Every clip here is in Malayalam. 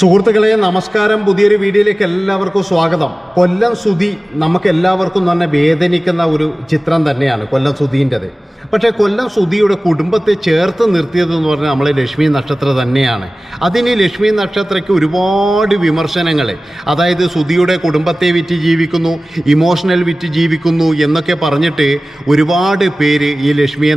സുഹൃത്തുക്കളെ നമസ്കാരം. പുതിയൊരു വീഡിയോയിലേക്ക് എല്ലാവർക്കും സ്വാഗതം. കൊല്ലം സുധി നമുക്ക് എല്ലാവർക്കും തന്നെ വേദനിക്കുന്ന ഒരു ചിത്രം തന്നെയാണ് കൊല്ലം സുധീന്റെത്. പക്ഷേ കൊല്ലം സുധിയുടെ കുടുംബത്തെ ചേർത്ത് നിർത്തിയതെന്ന് പറഞ്ഞാൽ നമ്മളെ ലക്ഷ്മി നക്ഷത്ര തന്നെയാണ്. അതിന് ലക്ഷ്മി നക്ഷത്രയ്ക്ക് ഒരുപാട് വിമർശനങ്ങൾ അതായത് സുധിയുടെ കുടുംബത്തെ വിറ്റ് ജീവിക്കുന്നു ഇമോഷണൽ വിറ്റ് ജീവിക്കുന്നു എന്നൊക്കെ പറഞ്ഞിട്ട് ഒരുപാട് പേര് ഈ ലക്ഷ്മിയെ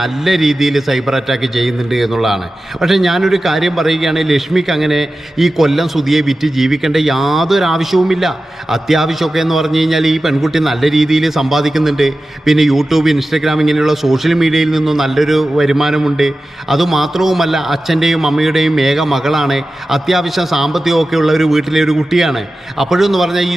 നല്ല രീതിയിൽ സൈബർ അറ്റാക്ക് ചെയ്യുന്നുണ്ട് എന്നുള്ളതാണ്. പക്ഷേ ഞാനൊരു കാര്യം പറയുകയാണെങ്കിൽ ലക്ഷ്മിക്ക് അങ്ങനെ ഈ കൊല്ലം സുധിയെ വിറ്റ് ജീവിക്കേണ്ട യാതൊരു ആവശ്യവുമില്ല. അത്യാവശ്യമൊക്കെ എന്ന് പറഞ്ഞു കഴിഞ്ഞാൽ ഈ പെൺകുട്ടി നല്ല രീതിയിൽ സമ്പാദിക്കുന്നുണ്ട്. പിന്നെ യൂട്യൂബ് ഇൻസ്റ്റഗ്രാം ഇങ്ങനെയുള്ള സോഷ്യൽ മീഡിയയിൽ നിന്നും നല്ലൊരു വരുമാനമുണ്ട്. അതുമാത്രവുമല്ല അച്ഛന്റെയും അമ്മയുടെയും ഏക മകളാണ്. അത്യാവശ്യം സാമ്പത്തികമൊക്കെ ഉള്ള ഒരു വീട്ടിലെ ഒരു കുട്ടിയാണ്. അപ്പോഴെന്ന് പറഞ്ഞാൽ ഈ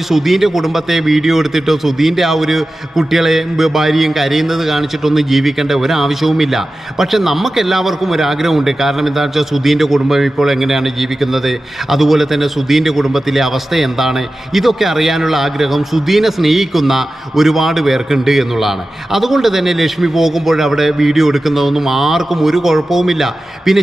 സുധീന്റെ കുടുംബത്തെ വീഡിയോ എടുത്തിട്ട് സുധീന്റെ ആ ഒരു കുട്ടികളെയും ബ- ഭാര്യയും കരയുന്നത് കാണിച്ചിട്ടൊന്നും ജീവിക്കേണ്ട ഒരാവശ്യവുമില്ല. പക്ഷെ നമുക്കെല്ലാവർക്കും ഒരാഗ്രഹമുണ്ട്. കാരണം എന്താണെന്ന് വെച്ചാൽ സുധീന്റെ കുടുംബം ഇപ്പോൾ എങ്ങനെയാണ് ജീവിക്കുന്നത്? അതുപോലെ തന്നെ സുധീന്റെ കുടുംബത്തിലെ അവസ്ഥ എന്താണ്? ഇതൊക്കെ അറിയാനുള്ള ആഗ്രഹം സുധീനെ സ്നേഹിക്കുന്ന ഒരുപാട് പേർക്കുണ്ട് എന്നുള്ളതാണ്. അതുകൊണ്ട് തന്നെ ലക്ഷ്മി പോകുമ്പോൾ അവിടെ വീഡിയോ എടുക്കുന്നതൊന്നും ആർക്കും ഒരു കുഴപ്പവുമില്ല. പിന്നെ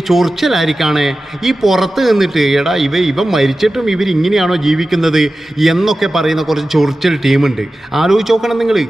ചൊറിച്ചിലായിരിക്കാണ്. ഈ പുറത്ത് നിന്നിട്ട് എടാ ഇവ ഇവ മരിച്ചിട്ടും ഇവർ ഇങ്ങനെയാണോ ജീവിക്കുന്നത്? എന്നൊക്കെ പറയുന്ന കുറച്ച് ചൊറിച്ചൽ ടീമുണ്ട്. ആലോചിച്ച് നോക്കണം നിങ്ങൾ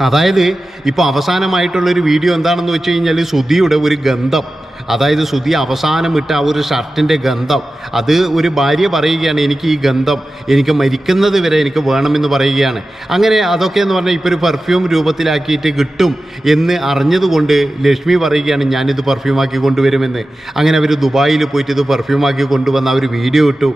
അതായത് ഇപ്പോൾ അവസാനമായിട്ടുള്ളൊരു വീഡിയോ എന്താണെന്ന് വെച്ച് കഴിഞ്ഞാൽ സുധിയുടെ ഒരു ഗന്ധം. അതായത് ശ്രുതി അവസാനം ഇട്ട ആ ഒരു ഷർട്ടിന്റെ ഗന്ധം അത് ഒരു ഭാര്യ പറയുകയാണ് എനിക്ക് ഈ ഗന്ധം എനിക്ക് മരിക്കുന്നത് വരെ എനിക്ക് വേണമെന്ന് പറയുകയാണ്. അങ്ങനെ അതൊക്കെ എന്ന് പറഞ്ഞാൽ ഇപ്പോൾ ഒരു പെർഫ്യൂം രൂപത്തിലാക്കിയിട്ട് കിട്ടും എന്ന് അറിഞ്ഞതുകൊണ്ട് ലക്ഷ്മി പറയുകയാണ് ഞാനിത് പെർഫ്യൂമാക്കി കൊണ്ടുവരുമെന്ന്. അങ്ങനെ അവർ ദുബായിൽ പോയിട്ട് ഇത് പെർഫ്യൂമാക്കി കൊണ്ടുവന്ന ഒരു വീഡിയോ ഇട്ടു.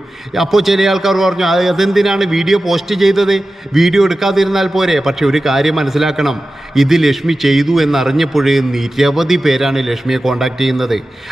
അപ്പോൾ ചില ആൾക്കാർ പറഞ്ഞു "അത് അതെന്തിനാണ് വീഡിയോ പോസ്റ്റ് ചെയ്തത്? വീഡിയോ എടുക്കാതിരുന്നാൽ പോരെ. പക്ഷെ ഒരു കാര്യം മനസ്സിലാക്കണം ഇത് ലക്ഷ്മി ചെയ്തു എന്നറിഞ്ഞപ്പോഴേ നിരവധി പേരാണ് ലക്ഷ്മിയെ കോണ്ടാക്ട് ചെയ്യുന്നത്.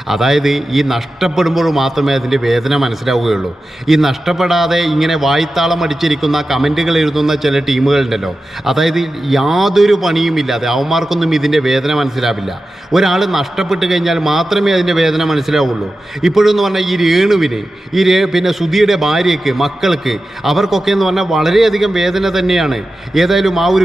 അതായത് ഈ നഷ്ടപ്പെടുമ്പോൾ മാത്രമേ അതിന്റെ വേദന മനസ്സിലാവുകയുള്ളൂ. ഈ നഷ്ടപ്പെടാതെ ഇങ്ങനെ വായ്ത്താളം അടിച്ചിരിക്കുന്ന കമന്റുകൾ എഴുതുന്ന ചില ടീമുകളുണ്ടല്ലോ. അതായത് യാതൊരു പണിയും ഇല്ലാതെ അവന്മാർക്കൊന്നും ഇതിന്റെ വേദന മനസ്സിലാവില്ല. ഒരാൾ നഷ്ടപ്പെട്ട് കഴിഞ്ഞാൽ മാത്രമേ അതിന്റെ വേദന മനസ്സിലാവുള്ളൂ. ഇപ്പോഴെന്ന് പറഞ്ഞാൽ ഈ രേണുവിന് ഈ രേ പിന്നെ സുധിയുടെ ഭാര്യയ്ക്ക് മക്കൾക്ക് അവർക്കൊക്കെ എന്ന് പറഞ്ഞാൽ വളരെയധികം വേദന തന്നെയാണ്. ഏതായാലും ആ ഒരു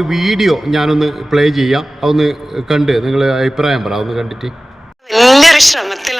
വീഡിയോ ഞാനൊന്ന് പ്ലേ ചെയ്യാം. അതൊന്ന് കണ്ട് നിങ്ങൾ അഭിപ്രായം പറ അതൊന്ന് കണ്ടിട്ട്.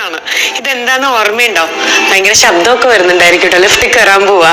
ശ്രമത്തിലാണ് ഇതെന്താന്ന് ഓർമ്മയുണ്ടോ? ഭയങ്കര ശബ്ദമൊക്കെ വരുന്നുണ്ടായിരിക്കും കേട്ടോ. ലിഫ്റ്റിൽ കയറാൻ പോവാ.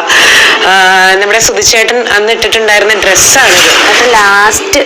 നമ്മുടെ സുധിച്ചേട്ടൻ അന്ന് ഇട്ടിട്ടുണ്ടായിരുന്ന ഡ്രസ്സാണിത് അത് ലാസ്റ്റ്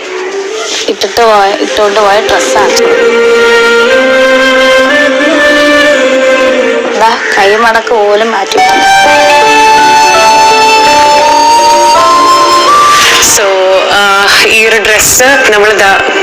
ഇട്ടിട്ട് പോയ ഇട്ടുകൊണ്ട് പോയ ഡ്രസ്സാണ്. കൈ മടക്ക് പോലും മാറ്റി. സോ ഈ ഒരു ഡ്രസ്സ് നമ്മൾ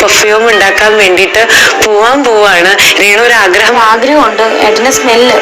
പെർഫ്യൂം ഉണ്ടാക്കാൻ വേണ്ടിട്ട് പോവാൻ പോവാണ്. രേണു ഒരു ആഗ്രഹം ആഗ്രഹമുണ്ട്. ഏട്ടന്റെ സ്മെല്ല്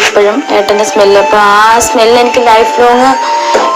ഇപ്പോഴും ഏട്ടന്റെ സ്മെല്ല് അപ്പൊ ആ സ്മെല്ല് എനിക്ക് ലൈഫ് ലോങ്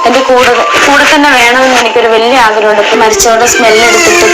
എന്റെ കൂടെ കൂടെ തന്നെ വേണമെന്ന് എനിക്കൊരു വലിയ ആഗ്രഹമുണ്ട്. ഇപ്പൊ മരിച്ചവരുടെ സ്മെല്ല് എടുത്തിട്ട്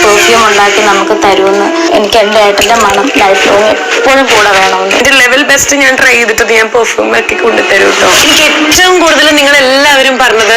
ഉണ്ടാക്കി നമുക്ക് തരുമെന്ന് എനിക്ക് എന്റെ ഏട്ടന്റെ മണം ലൈഫ് ലോങ് എപ്പോഴും കൂടെ വേണമെന്ന്. ഇത് ലെവൽ ബെസ്റ്റ് ഞാൻ ട്രൈ ചെയ്തിട്ട് ഞാൻ പെർഫ്യൂം ആക്കി കൊണ്ടുതരും കേട്ടോ എനിക്ക് ഏറ്റവും കൂടുതൽ നിങ്ങൾ എല്ലാവരും പറഞ്ഞത്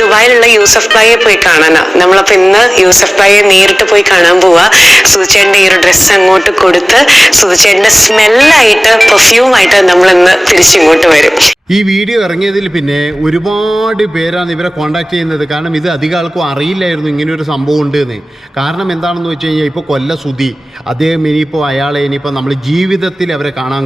ദുബായിലുള്ള യൂസഫ് ഭായിയെ പോയി കാണാനാ. നമ്മളപ്പോ ഇന്ന് യൂസഫ് ഭായിയെ നേരിട്ട് പോയി കാണാൻ പോവാ. സുതിച്ചേട്ടന്റെ ഈ ഒരു ഡ്രസ് അങ്ങോട്ട് കൊടുത്ത് സുതിച്ചേട്ടന്റെ സ്മെല്ലായിട്ട് പെർഫ്യൂമായിട്ട് നമ്മൾ ഇന്ന് തിരിച്ചിങ്ങോട്ട് വരും. ഈ വീഡിയോ ഇറങ്ങിയതിൽ പിന്നെ ഒരുപാട് പേരാണ് ഇവരെ കോണ്ടാക്ട് ചെയ്യുന്നത്. കാരണം ഇത് അധികം ആൾക്കും അറിയില്ലായിരുന്നു ഇങ്ങനെയൊരു സംഭവം ഉണ്ട് എന്ന് കാരണം എന്താണെന്ന് വെച്ച് കഴിഞ്ഞാൽ ഇപ്പോൾ കൊല്ല സുധി അദ്ദേഹം ഇനിയിപ്പോൾ അയാളെ ഇനിയിപ്പോൾ നമ്മൾ ജീവിതത്തിൽ അവരെ കാണാൻ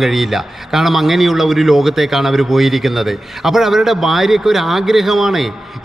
കഴിയില്ല. കാരണം അങ്ങനെയുള്ള ഒരു ലോകത്തേക്കാണ് അവർ പോയിരിക്കുന്നത്. അപ്പോൾ അവരുടെ ഭാര്യയ്ക്ക് ഒരു ആഗ്രഹമാണ്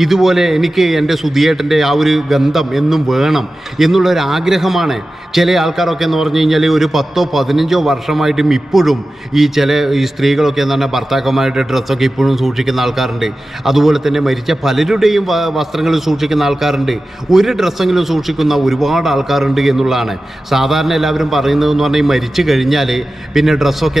ഇതുപോലെ എനിക്ക് എന്റെ സുധിയേട്ടന്റെ ആ ഒരു ഗന്ധം എന്നും വേണം എന്നുള്ള ഒരു ആഗ്രഹമാണ്. ചില ആൾക്കാരൊക്കെ എന്ന് പറഞ്ഞു കഴിഞ്ഞാൽ ഒരു പത്തോ പതിനഞ്ചോ വർഷമായിട്ടും ഇപ്പോഴും ഈ ചില ഈ സ്ത്രീകളൊക്കെ എന്ന് പറഞ്ഞാൽ ഭർത്താക്കന്മാരുടെ ഡ്രസ്സൊക്കെ ഇപ്പോഴും സൂക്ഷിക്കുന്ന ആൾക്കാരുണ്ട്. അതുപോലെ തന്നെ മരിച്ച പലരുടെയും വസ്ത്രങ്ങൾ സൂക്ഷിക്കുന്ന ആൾക്കാരുണ്ട്. ഒരു ഡ്രസ്സെങ്കിലും സൂക്ഷിക്കുന്ന ഒരുപാട് ആൾക്കാരുണ്ട് എന്നുള്ളതാണ്. സാധാരണ എല്ലാവരും പറയുന്നതെന്ന് പറഞ്ഞാൽ മരിച്ചു കഴിഞ്ഞാൽ പിന്നെ ഡ്രസ്സൊക്കെ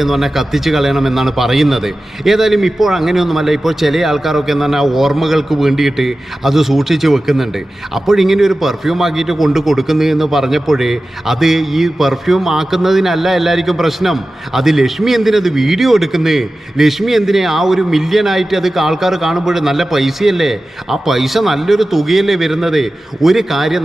എന്ന് പറഞ്ഞാൽ കത്തിച്ച് കളയണം എന്നാണ് പറയുന്നത്. ഏതായാലും ഇപ്പോൾ അങ്ങനെയൊന്നുമല്ല. ഇപ്പോൾ ചില ആൾക്കാരൊക്കെ എന്ന് പറഞ്ഞാൽ ഓർമ്മകൾക്ക് വേണ്ടിയിട്ട് അത് സൂക്ഷിച്ച് വെക്കുന്നുണ്ട്. അപ്പോഴിങ്ങനെ ഒരു പെർഫ്യൂം ആക്കിയിട്ട് കൊണ്ടു കൊടുക്കുന്നു എന്ന് പറഞ്ഞപ്പോഴേ അത് ഈ പെർഫ്യൂം ആക്കുന്നതിനല്ല എല്ലാവർക്കും പ്രശ്നം. അത് ലക്ഷ്മി എന്തിനത് വീഡിയോ എടുക്കുന്നത്? ലക്ഷ്മി എന്തിനെ ആ മില്യൺ ആയിട്ട് അത് ആൾക്കാർ കാണുമ്പോൾ നല്ല പൈസയല്ലേ? ആ പൈസ നല്ലൊരു തുകയല്ലേ വരുന്നത്? ഒരു കാര്യം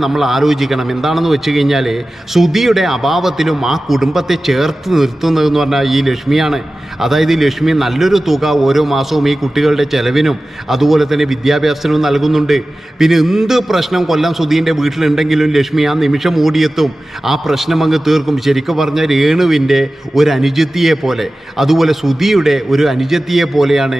നമ്മൾ ആലോചിക്കണം. എന്താണെന്ന് വെച്ച് കഴിഞ്ഞാൽ സുധിയുടെ അഭാവത്തിലും ആ കുടുംബത്തെ ചേർത്ത് നിർത്തുന്നതെന്ന് പറഞ്ഞാൽ ഈ ലക്ഷ്മിയാണ്. അതായത് ലക്ഷ്മി നല്ലൊരു തുക ഓരോ മാസവും ഈ കുട്ടികളുടെ ചെലവിനും അതുപോലെ തന്നെ വിദ്യാഭ്യാസത്തിനും നൽകുന്നുണ്ട്. പിന്നെ എന്ത് പ്രശ്നം കൊല്ലം സുധീന്റെ വീട്ടിലുണ്ടെങ്കിലും ലക്ഷ്മി ആ നിമിഷം ഓടിയെത്തും. ആ പ്രശ്നം അങ്ങ് തീർക്കും. ശരിക്കും പറഞ്ഞാൽ രേണുവിന്റെ ഒരു അനുജത്തിയെ പോലെ. അതുപോലെ സുധിയുടെ ഒരു അനുജത്തിയെ പോലെയാണ്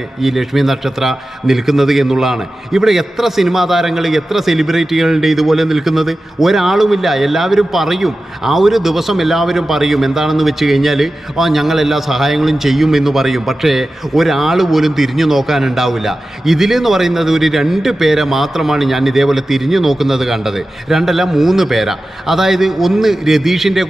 ഈ ലക്ഷ്മി നക്ഷത്ര നിൽക്കുന്നത് എന്നുള്ളതാണ്. ഇവിടെ എത്ര സിനിമാ താരങ്ങൾ എത്ര സെലിബ്രിറ്റികളുടെ ഇതുപോലെ നിൽക്കുന്നത്? ഒരാളുമില്ല. എല്ലാവരും പറയും. ആ ഒരു ദിവസം എല്ലാവരും പറയും. എന്താണെന്ന് വെച്ച് കഴിഞ്ഞാൽ ആ ഞങ്ങൾ എല്ലാ സഹായങ്ങളും ചെയ്യും എന്ന് പറയും. പക്ഷേ ഒരാൾ പോലും തിരിഞ്ഞു നോക്കാനുണ്ടാവില്ല. ഇതിലെന്ന് പറയുന്നത് ഒരു രണ്ട് പേരെ മാത്രമാണ് ഞാൻ ഇതേപോലെ തിരിഞ്ഞു നോക്കുന്നത് കണ്ടത്. രണ്ടല്ല മൂന്ന് പേരാ. അതായത് ഒന്ന് രതീഷിന്റെ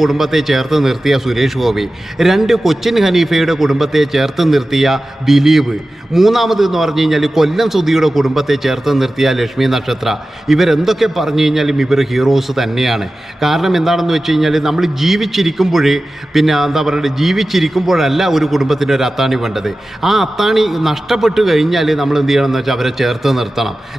കുടുംബത്തെ ചേർത്ത് നിർത്തിയ സുരേഷ് ഗോപി. രണ്ട് കൊച്ചിൻ ഹനീഫയുടെ കുടുംബത്തെ ചേർത്ത് നിർത്തിയ ദിലീപ്. മൂന്നാമത് എന്ന് പറഞ്ഞു കഴിഞ്ഞാൽ കൊല്ലം സുധിയുടെ കുടുംബത്തെ ചേർത്ത് നിർത്തിയ ലക്ഷ്മി നക്ഷത്ര. ഇവരെന്തൊക്കെ പറഞ്ഞു കഴിഞ്ഞാലും ഇവർ ഹീറോസ് തന്നെയാണ്. കാരണം എന്താണെന്ന് വെച്ച് കഴിഞ്ഞാൽ നമ്മൾ ജീവിച്ചിരിക്കുമ്പോഴേ പിന്നെ എന്താ പറയുക ജീവിച്ചിരിക്കുമ്പോഴല്ല ഒരു കുടുംബത്തിന്റെ ഒരു അത്താണി വേണ്ടത്. ആ അത്താണി നഷ്ടപ്പെട്ടു കഴിഞ്ഞാൽ നമ്മൾ എന്ത് ചെയ്യണം എന്ന് വെച്ചാൽ അവരെ ചേർത്ത് നിർത്തണം.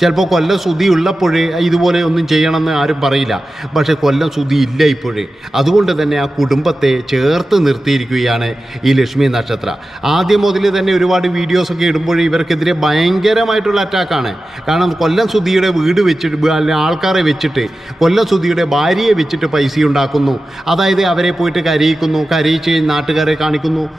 ചിലപ്പോൾ കൊല്ലം സുധി ഉള്ളപ്പോഴേ ഇതുപോലെ ഒന്നും ചെയ്യണമെന്ന് ആരും പറയില്ല. പക്ഷേ കൊല്ലം സുധി ഇല്ല ഇപ്പോഴേ. അതുകൊണ്ട് തന്നെ ആ കുടുംബത്തെ ചേർത്ത് നിർത്തിയിരിക്കുകയാണ് ഈ ലക്ഷ്മി നക്ഷത്ര. ആദ്യം മുതൽ തന്നെ ഒരുപാട് വീഡിയോസൊക്കെ ഇടുമ്പോൾ ഇവർക്കെതിരെ ഭയങ്കരമായിട്ടുള്ള അറ്റാക്കാണ്. കാരണം കൊല്ലം സുധിയുടെ വീട് വെച്ചിട്ട് അല്ലെങ്കിൽ ആൾക്കാരെ വെച്ചിട്ട് കൊല്ലം സുധിയുടെ ഭാര്യയെ വെച്ചിട്ട് പൈസ ഉണ്ടാക്കുന്നു. അതായത് അവരെ പോയിട്ട് കരയിക്കുന്നു കരയിച്ച് നാട്ടുകാരെ കാണിക്കുന്നു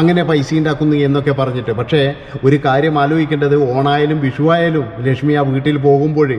അങ്ങനെ പൈസ ഉണ്ടാക്കുന്നു എന്നൊക്കെ പറഞ്ഞിട്ട്. പക്ഷേ ഒരു കാര്യം ആലോചിക്കേണ്ടത് ഓണായാലും വിഷുവായാലും ലക്ഷ്മി ആ വീട്ടിൽ പോകുമ്പോൾ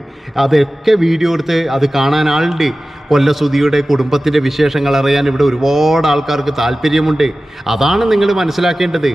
അതൊക്കെ വീഡിയോ എടുത്ത് അത് കാണാൻ ആളുണ്ട്. കൊല്ലസുതിയുടെ കുടുംബത്തിന്റെ വിശേഷങ്ങൾ അറിയാൻ ഇവിടെ ഒരുപാട് ആൾക്കാർക്ക് താല്പര്യമുണ്ട്. അതാണ് നിങ്ങൾ മനസ്സിലാക്കേണ്ടത്.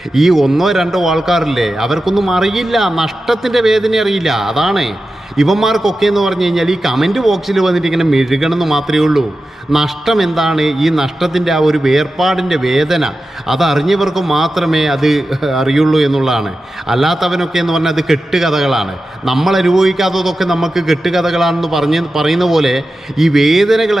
ഈ ഒന്നോ രണ്ടോ ആൾക്കാരില്ലേ അവർക്കൊന്നും അറിയില്ല നഷ്ടത്തിന്റെ വേദന അറിയില്ല. അതാണ്. ഇവന്മാർക്കൊക്കെ എന്ന് പറഞ്ഞു കഴിഞ്ഞാൽ ഈ കമന്റ് ബോക്സിൽ വന്നിട്ട് ഇങ്ങനെ മെഴുകണമെന്ന് മാത്രമേ ഉള്ളൂ. നഷ്ടം എന്താണ്? ഈ നഷ്ടത്തിന്റെ ആ ഒരു വേർപാടിന്റെ വേദന അതറിഞ്ഞവർക്ക് മാത്രമേ അത് അറിയുള്ളൂ എന്നുള്ളതാണ്. അല്ലാത്തവനൊക്കെ എന്ന് പറഞ്ഞാൽ അത് കെട്ടുകഥകളാണ്. നമ്മൾ അനുഭവിക്കാത്തതൊക്കെ നമുക്ക് കെട്ടുകഥകളാണെന്ന് പറഞ്ഞ് പറയുന്ന പോലെ ഈ വേദനകൾ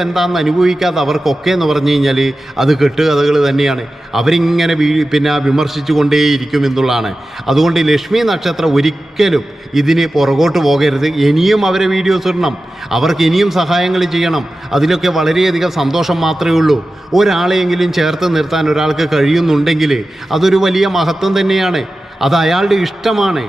എന്താണെന്ന് അനുഭവിക്കാത്ത അവർക്കൊക്കെ എന്ന് പറഞ്ഞു കഴിഞ്ഞാൽ അത് കെട്ടുകഥകൾ തന്നെയാണ്. അവരിങ്ങനെ പിന്നെ വിമർശിച്ചു കൊണ്ടേയിരിക്കും എന്നുള്ളതാണ്. അതുകൊണ്ട് ലക്ഷ്മി നക്ഷത്രം ഒരിക്കലും ഇതിന് പുറകോട്ട് പോകരുത്. ഇനിയും അവരെ വീഡിയോസ് ഇടണം. അവർക്ക് ഇനിയും സഹായങ്ങൾ ചെയ്യണം. അതിലൊക്കെ വളരെയധികം സന്തോഷം മാത്രമേ ഉള്ളൂ. ഒരാളെയെങ്കിലും ചേർത്ത് നിർത്താൻ ഒരാൾക്ക് കഴിയുന്നുണ്ടെങ്കിൽ അതൊരു വലിയ മഹത്വം തന്നെയാണ്. അത് അയാളുടെ ഇഷ്ടമാണ്.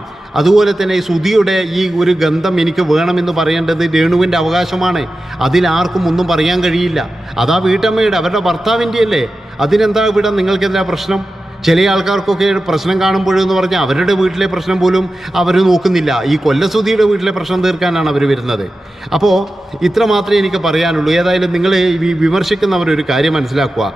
അതുപോലെ തന്നെ സുധിയുടെ ഈ ഒരു ഗന്ധം എനിക്ക് വേണമെന്ന് പറയേണ്ടത് രേണുവിന്റെ അവകാശമാണ്. അതിലാർക്കും ഒന്നും പറയാൻ കഴിയില്ല. അതാ വീട്ടമ്മയുടെ അവരുടെ ഭർത്താവിന്റെ അല്ലേ അതിനെന്താ ഇവിടെ നിങ്ങൾക്കെന്താ പ്രശ്നം? ചില ആൾക്കാർക്കൊക്കെ പ്രശ്നം കാണുമ്പോഴെന്ന് പറഞ്ഞാൽ അവരുടെ വീട്ടിലെ പ്രശ്നം പോലും അവർ നോക്കുന്നില്ല. ഈ കൊല്ലസുതിയുടെ വീട്ടിലെ പ്രശ്നം തീർക്കാനാണ് അവർ വരുന്നത്. അപ്പോൾ ഇത്ര മാത്രമേ എനിക്ക് പറയാനുള്ളൂ. ഏതായാലും നിങ്ങൾ ഈ വിമർശിക്കുന്നവർ ഒരു കാര്യം മനസ്സിലാക്കുക.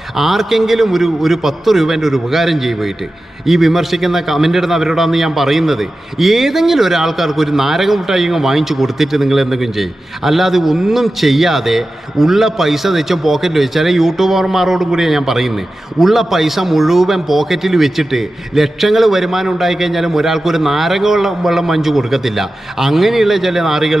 ആർക്കെങ്കിലും ഒരു ഒരു പത്ത് രൂപേന്റെ ഒരു ഉപകാരം ചെയ്യുമ്പോയിട്ട് ഈ വിമർശിക്കുന്ന കമന്റ് ഇടുന്ന ഞാൻ പറയുന്നത്. ഏതെങ്കിലും ഒരാൾക്കാർക്ക് ഒരു നാരക വാങ്ങിച്ചു കൊടുത്തിട്ട് നിങ്ങൾ എന്തെങ്കിലും ചെയ്യും. അല്ലാതെ ഒന്നും ചെയ്യാതെ ഉള്ള പൈസ തെച്ചും പോക്കറ്റിൽ വെച്ചാൽ യൂട്യൂബർമാരോടും കൂടിയാണ് ഞാൻ പറയുന്നത് ഉള്ള പൈസ മുഴുവൻ പോക്കറ്റിൽ വെച്ചിട്ട് ലക്ഷങ്ങൾ വരുമാനം ഉണ്ടായിക്കഴിഞ്ഞാലും ഒരാൾക്കൊരു നാരക വെള്ളം വെള്ളം മഞ്ചു കൊടുക്കത്തില്ല. അങ്ങനെയുള്ള ചില നാറികൾ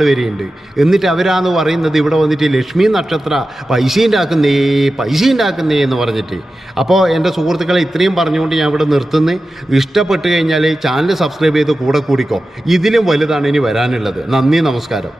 വരെയുണ്ട്. എന്നിട്ട് അവരാന്ന് പറയുന്നത് ഇവിടെ വന്നിട്ട് ലക്ഷ്മി നക്ഷത്ര പൈസ ഉണ്ടാക്കുന്നേ പൈസ ഉണ്ടാക്കുന്നേ എന്ന് പറഞ്ഞിട്ട്. അപ്പോൾ എന്റെ സുഹൃത്തുക്കളെ ഇത്രയും പറഞ്ഞുകൊണ്ട് ഞാൻ ഇവിടെ നിർത്തുന്നു. ഇഷ്ടപ്പെട്ട് കഴിഞ്ഞാൽ ചാനൽ സബ്സ്ക്രൈബ് ചെയ്ത് കൂടെ കൂടിക്കോ. ഇതിലും വലുതാണ് ഇനി വരാനുള്ളത്. നന്ദി നമസ്കാരം.